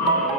Bye.